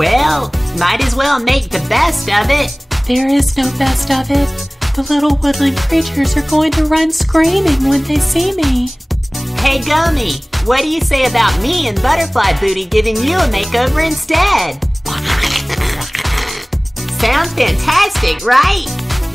Well, might as well make the best of it. There is no best of it. The little woodland creatures are going to run screaming when they see me. Hey Gummy, what do you say about me and Butterfly Booty giving you a makeover instead? Sounds fantastic, right?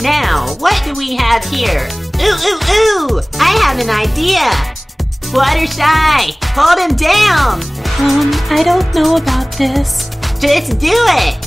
Now, what do we have here? Ooh, ooh, ooh! I have an idea! Fluttershy, hold him down! Um, I don't know about this. Just do it!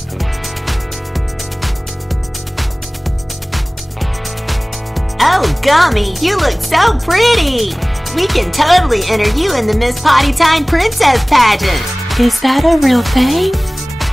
Oh, Gummy, you look so pretty! We can totally enter you in the Miss Potty Time Princess pageant! Is that a real thing?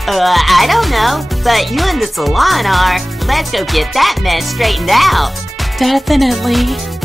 Uh, I don't know, but you and the salon are. Let's go get that mess straightened out. Definitely.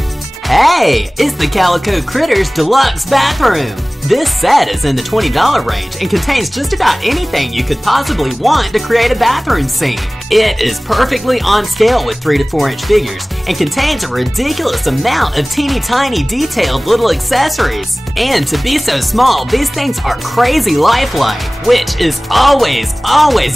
Hey, it's the Calico Critters Deluxe Bathroom. This set is in the $20 range and contains just about anything you could possibly want to create a bathroom scene. It is perfectly on scale with 3 to 4 inch figures and contains a ridiculous amount of teeny tiny detailed little accessories. And to be so small, these things are crazy lifelike, which is always, always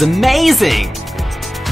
amazing.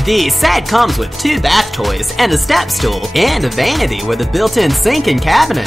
The set comes with two bath toys and a step stool and a vanity with a built-in sink and cabinet.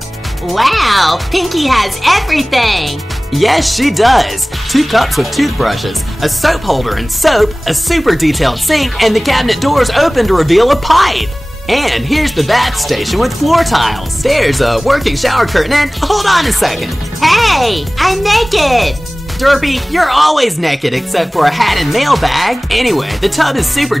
Wow, Pinkie has everything! Yes, she does. Two cups with toothbrushes, a soap holder and soap, a super detailed sink, and the cabinet doors open to reveal a pipe. And here's the bath station with floor tiles. There's a working shower curtain and hold on a second. Hey, I'm naked! Derpy, you're always naked except for a hat and mail bag. Anyway, the tub is super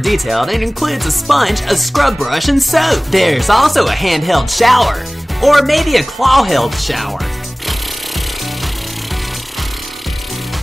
detailed and includes a sponge, a scrub brush, and soap. There's also a handheld shower, or maybe a claw-held shower.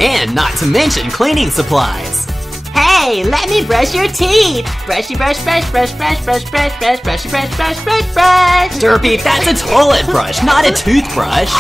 And not to mention cleaning supplies. Hey, let me brush your teeth! Brushy brush, brush, brush, brush, brush, brush, brush, brushy brush, brush, brush, brush! Derpy, that's a toilet brush, not a toothbrush.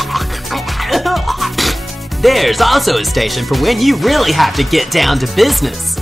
There's also a station for when you really have to get down to business.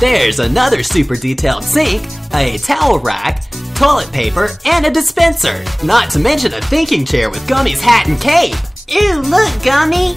There's another super detailed sink, a towel rack, toilet paper, and a dispenser. Not to mention a thinking chair with Gummy's hat and cape. Ew, look, Gummy!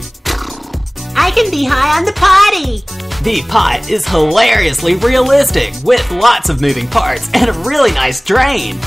I can be high on the potty! The pot is hilariously realistic with lots of moving parts and a really nice drain.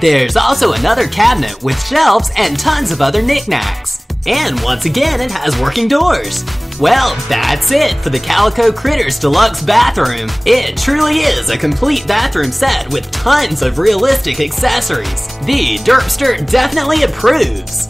There's also another cabinet with shelves and tons of other knickknacks. And once again, it has working doors. Well, that's it for the Calico Critters Deluxe Bathroom. It truly is a complete bathroom set with tons of realistic accessories. The Derpster definitely approves.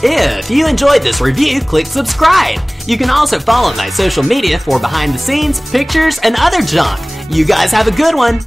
If you enjoyed this review, click subscribe. You can also follow my social media for behind the scenes, pictures, and other junk. You guys have a good one.